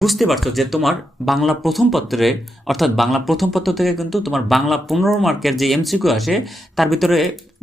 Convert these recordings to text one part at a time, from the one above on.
বুঝতে পারছ যে তোমার বাংলা প্রথম পত্রে, অর্থাৎ বাংলা প্রথম পত্র থেকে কিন্তু তোমার বাংলা পনেরো মার্কের যে এমসিকিউ আসে, তার ভিতরে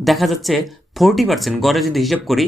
দেখা যাচ্ছে ফোরটি পার্সেন্ট গড়ে যদি হিসাব করি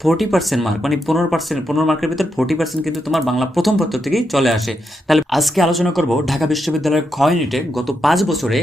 ফোরটি পার্সেন্ট মার্ক মানে পনেরো পার্সেন্ট পনেরো মার্কের ভিতরে ফোরটি পার্সেন্ট কিন্তু তোমার বাংলা প্রথম পত্র থেকেই চলে আসে। তাহলে আজকে আলোচনা করব ঢাকা বিশ্ববিদ্যালয়ের খ ইউনিটে গত পাঁচ বছরে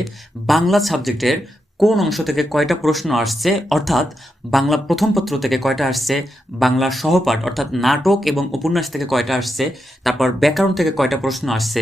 বাংলা সাবজেক্টের কোন অংশ থেকে কয়টা প্রশ্ন আসছে, অর্থাৎ বাংলা প্রথম পত্র থেকে কয়টা আসছে বাংলার সহপাঠ, অর্থাৎ নাটক এবং উপন্যাস থেকে কয়টা আসছে, তারপর ব্যাকরণ থেকে কয়টা প্রশ্ন আসছে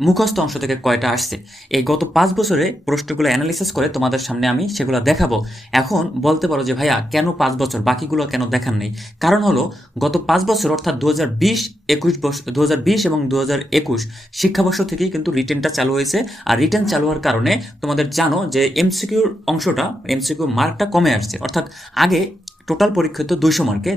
মুখস্থ অংশ থেকে কয়টা আসছে? এই গত পাঁচ বছরে প্রশ্নগুলো অ্যানালিসিস করে তোমাদের সামনে আমি সেগুলো দেখাবো। এখন বলতে পারো যে ভাইয়া, কেন পাঁচ বছর? বাকিগুলো কেন দেখান নেই? কারণ হলো, গত পাঁচ বছর, অর্থাৎ দু হাজার বিশ, একুশ দু হাজার বিশ এবং দু হাজার একুশ শিক্ষাবর্ষ থেকেই কিন্তু রিটার্নটা চালু হয়েছে। আর রিটার্ন চালু হওয়ার কারণে তোমাদের জানো যে এমসিকিউর অংশটা এমসিকিউ মার্কটা কমে আসছে। অর্থাৎ আগে টোটাল পরীক্ষা তো দুইশো মার্কে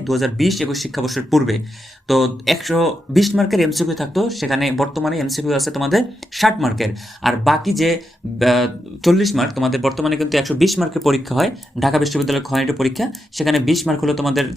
দু হাজার বিশ একুশ শিক্ষাবর্ষের পূর্বে। তো একশো বিশ মার্কের এমসিকিউ থাকতো, সেখানে বর্তমানে এমসিকিউ আছে তোমাদের ষাট মার্কের। আর বাকি যে চল্লিশ মার্ক, তোমাদের বর্তমানে কিন্তু একশো বিশ মার্কের পরীক্ষা হয়, ঢাকা বিশ্ববিদ্যালয়ের খনিটি পরীক্ষা। সেখানে বিশ মার্ক হলো তোমাদের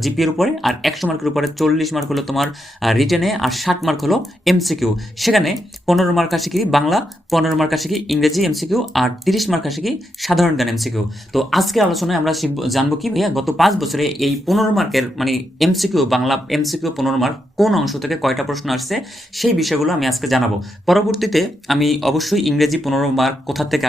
জিপিএর উপরে, আর একশো মার্কের উপরে চল্লিশ মার্ক হলো তোমার রিটেনে, আর ষাট মার্ক হলো এমসিকিউ সেখানে পনেরো মার্ক আসে কি বাংলা, পনেরো মার্ক আসে কি ইংরেজি এমসিকিউ আর তিরিশ মার্ক আসে কি সাধারণ জ্ঞান এমসিকিউ তো আজকে আলোচনায় আমরা শিখব- জানব কি, ভাইয়া গত পাঁচ বছরে এই পনেরো মার্কের মানে এমসিকিউ বাংলা এমসিকিউ পনেরো মার্ক কোন অংশ থেকে কয়টা প্রশ্ন আসছে সেই বিষয়গুলো আমি আজকে জানাব। পরবর্তীতে আমি অবশ্যই ইংরেজি পনেরো মার্ক কোথা থেকে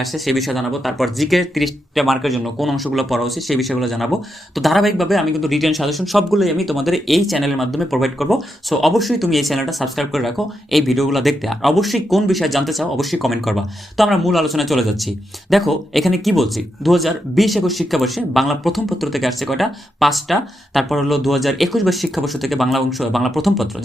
আসছে সেই বিষয়ে জানাব, তারপর জিকে তিরিশটা মার্কের জন্য কোন অংশগুলো পড়া উচিত সেই বিষয়গুলো জানাব। তো ধারাবাহিকভাবে আমি কিন্তু রিটেন সাজেশন সবগুলোই আমি তোমাদের এই চ্যানেলের মাধ্যমে প্রোভাইড করব। সো অবশ্যই তুমি এই চ্যানেলটা সাবস্ক্রাইব করে রাখো এই ভিডিওগুলো দেখতে। আর অবশ্যই কোন বিষয়ে জানতে চাও অবশ্যই কমেন্ট করবা। তো আমরা মূল আলোচনায় চলে যাচ্ছি। দেখো, এখানে কি বলছি? দু হাজার বিশ একুশ শিক্ষাবর্ষে বাংলা প্রথম পত্র থেকে আসছে কয়টা? পাঁচটা। তারপর হলো দু হাজার একুশ বাইশ শিক্ষাবর্ষ থেকে বাংলা অংশ, বাংলা প্রথম পত্র,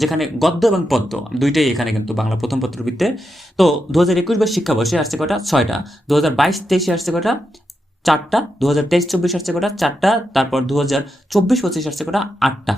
যেখানে গদ্য এবং পদ্য, দুইটাই এখানে কিন্তু বাংলা প্রথম পত্র ভিত্তে তো দু হাজার একুশ বাইশ শিক্ষাবর্ষে আসছে কয়টা? ছয়টা। দু হাজার বাইশ তেইশে আসছে কয়টা? চারটা। দু হাজার তেইশ চব্বিশ আসছে কটা চারটা। তারপর দু হাজার চব্বিশ পঁচিশ আসছে কটা আটটা।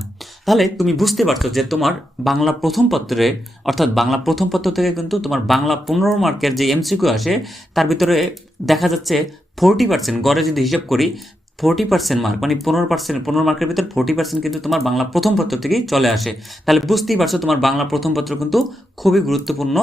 তাহলে তুমি বুঝতে পারছ যে তোমার বাংলা প্রথম পত্রে, অর্থাৎ বাংলা প্রথম পত্র থেকে কিন্তু তোমার বাংলা পনেরো মার্কের যে এমসিকিউ আসে, তার ভিতরে দেখা যাচ্ছে ফোরটি পার্সেন্ট গড়ে যদি হিসাব করি ফোরটি পার্সেন্ট মার্ক মানে পনেরো পার্সেন্ট পনেরো মার্কের ভিতর ফোরটি পার্সেন্ট কিন্তু তোমার বাংলা প্রথম পত্র থেকেই চলে আসে। তাহলে বুঝতেই পারছ তোমার বাংলা প্রথম পত্র কিন্তু খুবই গুরুত্বপূর্ণ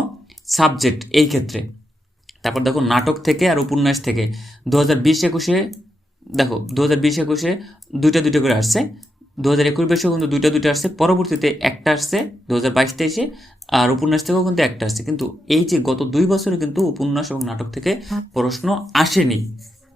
সাবজেক্ট এই ক্ষেত্রে। তারপর দেখো নাটক থেকে আর উপন্যাস থেকে। দু হাজার বিশ একুশে দেখো দু হাজার বিশ একুশে দুইটা দুইটা করে আসছে। দু হাজার একুশ বাইশেও কিন্তু দুইটা দুইটা আসছে। পরবর্তীতে একটা আসছে দু হাজার বাইশ তেইশে আর উপন্যাস থেকেও কিন্তু একটা আসছে। কিন্তু এই যে গত দুই বছরে কিন্তু উপন্যাস এবং নাটক থেকে প্রশ্ন আসেনি।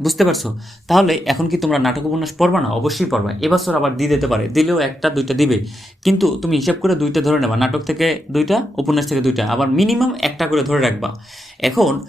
বুঝতে পারছ? তাহলে এখন কি তোমরা নাটক উপন্যাস পড়বা না? অবশ্যই পড়বা। এবছর আবার দিয়ে দিতে পারে। দিলেও একটা, দুইটা দিবে। কিন্তু তুমি হিসাব করে দুইটা ধরে নেবা। নাটক থেকে দুইটা, উপন্যাস থেকে দুইটা। আবার মিনিমাম একটা করে ধরে রাখবা। এখন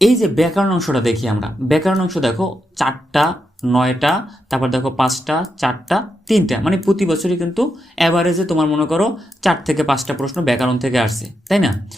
এই যে ব্যাকরণ অংশটা দেখি আমরা। ব্যাকরণ অংশ দেখো, চারটা, নয়টা, তারপর দেখো পাঁচটা, চারটা, তিনটা। মানে প্রতি বছরই কিন্তু অ্যাভারেজে তোমার মনে করো চার থেকে পাঁচটা প্রশ্ন ব্যাকরণ থেকে আসছে তাই না?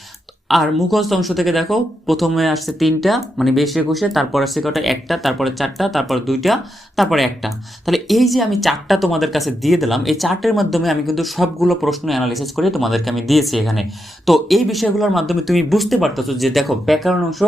আর মুখস্থ অংশ থেকে দেখো, প্রথমে আসছে তিনটা মানে বেশ একুশে, তারপর আসছে কটা একটা, তারপরে চারটা, তারপর দুইটা, তারপরে একটা। তাহলে এই যে আমি চারটা তোমাদের কাছে দিয়ে দিলাম, এই চারটের মাধ্যমে আমি কিন্তু সবগুলো প্রশ্ন অ্যানালিসিস করে তোমাদেরকে আমি দিয়েছি এখানে। তো এই বিষয়গুলোর মাধ্যমে তুমি বুঝতে পারতেছো যে দেখো, ব্যাকরণ অংশ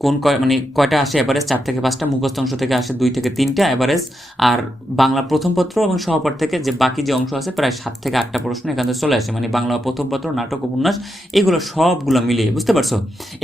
কোন কয় মানে কয়টা আসে অ্যাভারেজ চার থেকে পাঁচটা, মুখস্থ অংশ থেকে আসে দুই থেকে তিনটা অ্যাভারেজ আর বাংলা প্রথম পত্র এবং সহপাঠ থেকে যে বাকি যে অংশ আছে, প্রায় সাত থেকে আটটা প্রশ্ন এখান থেকে চলে আসে। মানে বাংলা প্রথম পত্র, নাটক, উপন্যাস, এগুলো সবগুলো মিলিয়ে, বুঝতে পারছ?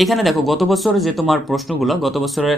এখানে দেখো, গত বছরে যে তোমার প্রশ্নগুলো, গত বছরে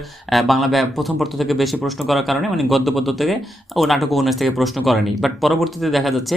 বাংলা প্রথম পত্র থেকে বেশি প্রশ্ন করার কারণে মানে গদ্য পদ্য থেকে ও নাটক, উপন্যাস থেকে প্রশ্ন করেনি। বাট পরবর্তীতে দেখা যাচ্ছে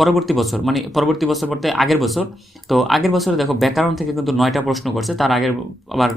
পরবর্তী বছর মানে পরবর্তী বছর বলতে আগের বছর। তো আগের বছরে দেখো, ব্যাকরণ থেকে কিন্তু নয়টা প্রশ্ন করছে, তার আগের আবার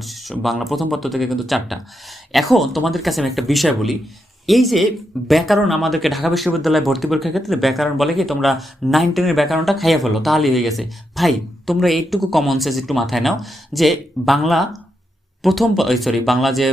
বাংলা প্রথম পত্র থেকে কিন্তু চারটা। এখন তোমাদের কাছে আমি একটা বিষয় বলি, এই যে ব্যাকরণ আমাদেরকে ঢাকা বিশ্ববিদ্যালয়ে ভর্তি পরীক্ষার ক্ষেত্রে ব্যাকরণ বলে কি, তোমরা নাইন টেনের ব্যাকরণটা খাইয়ে ফেলো, তাহলেই হয়ে গেছে। ভাই, তোমরা এইটুকু কমন সেন্স একটু মাথায় নাও যে বাংলা প্রথম সরি বাংলা যে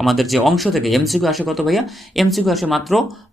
আমাদের যে অংশ থেকে এমসিকিউ আসে কত ভাইয়া? এমসিকিউ আসে মাত্র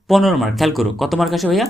পনেরো মার্ক খেয়াল করো, কত মার্ক আসে ভাইয়া?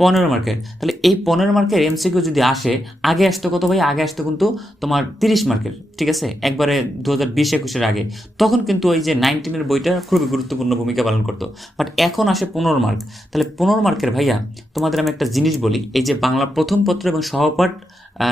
পনেরো মার্কের তাহলে এই পনেরো মার্কের এমসিকিউ যদি আসে, আগে আসতো কত ভাই আগে আসতো কিন্তু তোমার তিরিশ মার্কের ঠিক আছে? একবারে দু হাজার বিশ একুশের আগে। তখন কিন্তু ওই যে নাইনটিনের বইটা খুবই গুরুত্বপূর্ণ ভূমিকা পালন করতো। বাট এখন আসে পনেরো মার্ক তাহলে পনেরো মার্কের ভাইয়া, তোমাদের আমি একটা জিনিস বলি, এই যে বাংলা প্রথম পত্র এবং সহপাঠ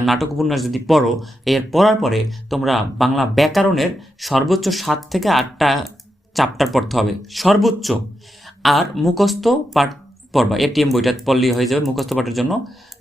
নাটক উপন্যাস যদি পড়ো, এর পড়ার পরে তোমরা বাংলা ব্যাকরণের সর্বোচ্চ সাত থেকে আটটা চ্যাপ্টার পড়তে হবে, সর্বোচ্চ। আর মুখস্থ পাঠ পড়বা এটিএম বইটা পড়লেই হয়ে যাবে মুখস্থ পাঠের জন্য।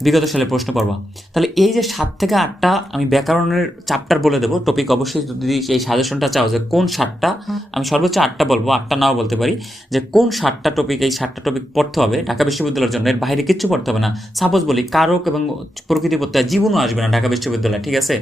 বিগত সালের প্রশ্ন পড়বা। তাহলে এই যে সাত থেকে আটটা আমি ব্যাকরণের চ্যাপ্টার বলে দেবো টপিক অবশ্যই যদি এই সাজেশনটা চাও যে কোন সাতটা আমি সর্বোচ্চ আটটা বলব আটটা নাও বলতে পারি যে কোন সাতটা টপিক এই সাতটা টপিক পড়তে হবে ঢাকা বিশ্ববিদ্যালয়ের জন্য এর বাইরে কিচ্ছু পড়তে হবে না। সাপোজ বলি কারক এবং প্রকৃতি প্রত্যয় জীবনও আসবে না ঢাকা বিশ্ববিদ্যালয় ঠিক আছে?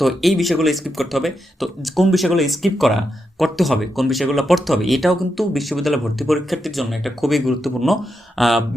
তো এই বিষয়গুলো স্কিপ করতে হবে। তো কোন বিষয়গুলো স্কিপ করা, করতে হবে, কোন বিষয়গুলো পড়তে হবে, এটাও কিন্তু বিশ্ববিদ্যালয় ভর্তি পরীক্ষার্থীর জন্য একটা খুবই গুরুত্বপূর্ণ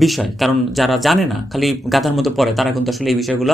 বিষয়। কারণ যারা জানে না, খালি গাধার মতো পড়ে, তারা কিন্তু আসলে এই বিষয়গুলো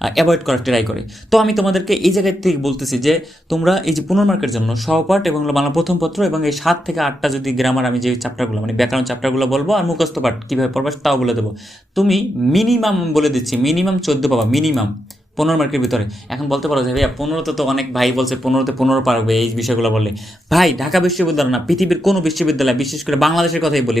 অ্যাভয়েড করার ট্রাই করে। তো আমি তোমাদেরকে এই জায়গায় থেকে বলতেছি যে, তোমরা এই যে পুনর্মার্কের জন্য সহপাঠ এবং বাংলা প্রথম পত্র এবং এই সাত থেকে আটটা যদি গ্রামার আমি যে চ্যাপ্টারগুলো মানে ব্যাকরণ চ্যাপ্টারগুলো বলব আর মুখস্থ পাঠ কীভাবে পড়বা তাও বলে দেবো। তুমি মিনিমাম বলে দিচ্ছি মিনিমাম চোদ্দ পাবা মিনিমাম পনেরো মার্কের ভিতরে। এখন বলতে পারো যে, ভাইয়া, পনেরোতে তো অনেক ভাই বলছে, পনেরোতে পনেরো পারবে এই বিষয়গুলো বললে। ভাই, ঢাকা বিশ্ববিদ্যালয় না, পৃথিবীর কোনো বিশ্ববিদ্যালয়, বিশেষ করে বাংলাদেশের কথাই বলি,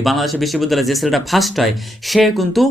বাংলাদেশের বিশ্ববিদ্যালয়ে যে ছেলেটা ফার্স্ট হয়, সে কিন্তু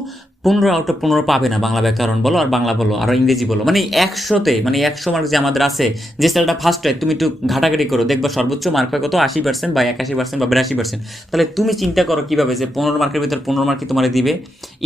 পনেরো আউট অফ পনেরো পাবে না বাংলা ব্যাকরণ বলো আর বাংলা বলো, আর ইংরেজি বলো। মানে একশোতে মানে একশো মার্ক যে আমাদের আছে, যে ছেলেটা ফার্স্ট হয়, তুমি একটু ঘাটাঘাটি করো, দেখবা সর্বোচ্চ মার্ক হয় কত? আশি পার্সেন্ট বা একাশি পার্সেন্ট বা বিরাশি পার্সেন্ট তাহলে তুমি চিন্তা করো কীভাবে যে পনেরো মার্কের ভিতর পনেরো মার্কই তোমার দিবে?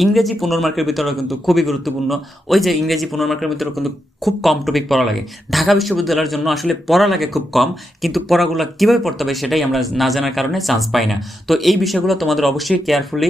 ইংরেজি পনেরো মার্কের ভিতরে কিন্তু খুবই গুরুত্বপূর্ণ। ওই যে ইংরেজি পনেরো মার্কের ভিতরে কিন্তু খুব কম টপিক পড়া লাগে। ঢাকা বিশ্ববিদ্যালয়ের জন্য আসলে পড়া লাগে খুব কম, কিন্তু পড়াগুলো কীভাবে পড়তে হবে সেটাই আমরা না জানার কারণে চান্স পাই না। তো এই বিষয়গুলো তোমাদের অবশ্যই কেয়ারফুলি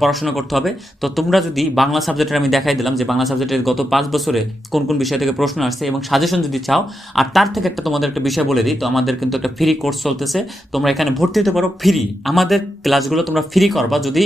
পড়াশোনা করতে হবে। তো তোমরা যদি বাংলা সাবজেক্টের আমি দেখাই দিলাম যে বাংলা সাবজেক্টের গত পাঁচ বছরে কোন কোন বিষয় থেকে প্রশ্ন আসছে এবং সাজেশন যদি চাও, আর তার থেকে একটা তোমাদের একটা বিষয় বলে দিই, তো আমাদের কিন্তু একটা ফ্রি কোর্স চলতেছে। তোমরা এখানে ভর্তি হতে পারো ফ্রি আমাদের ক্লাসগুলো তোমরা ফ্রি করবা। যদি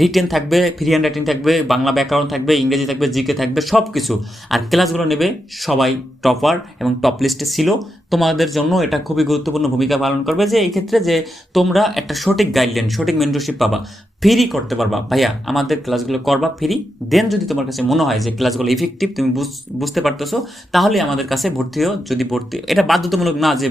রিটেন থাকবে ফ্রি হ্যান্ড রাইটিং থাকবে, বাংলা ব্যাকরণ থাকবে, ইংরেজি থাকবে, জিকে থাকবে সব কিছু আর ক্লাসগুলো নেবে সবাই টপার এবং টপ লিস্টে ছিল। তোমাদের জন্য এটা খুবই গুরুত্বপূর্ণ ভূমিকা পালন করবে যে, এই ক্ষেত্রে যে তোমরা একটা সঠিক গাইডলাইন সঠিক মেন্টরশিপ পাবা। ফ্রি করতে পারবা। ভাইয়া, আমাদের ক্লাসগুলো করবা ফ্রি দেন যদি তোমার কাছে মনে হয় যে ক্লাসগুলো ইফেক্টিভ তুমি বুঝ- বুঝতে পারতেছো, তাহলে আমাদের কাছে ভর্তি হও যদি ভর্তি, এটা বাধ্যতামূলক না যে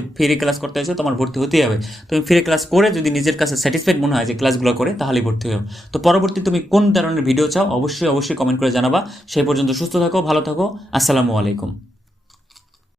ফ্রি ক্লাস করতে হয়েছে, তোমার ভর্তি হতেই হবে। তুমি ফ্রি ক্লাস করে যদি নিজের কাছে স্যাটিসফাইড মনে হয় যে ক্লাসগুলো করে, তাহলেই ভর্তি হও। তো পরবর্তী তুমি কোন ধরনের ভিডিও চাও, অবশ্যই অবশ্যই কমেন্ট করে জানাবা। সেই পর্যন্ত সুস্থ থাকো, ভালো থাকো, আসসালামু আলাইকুম।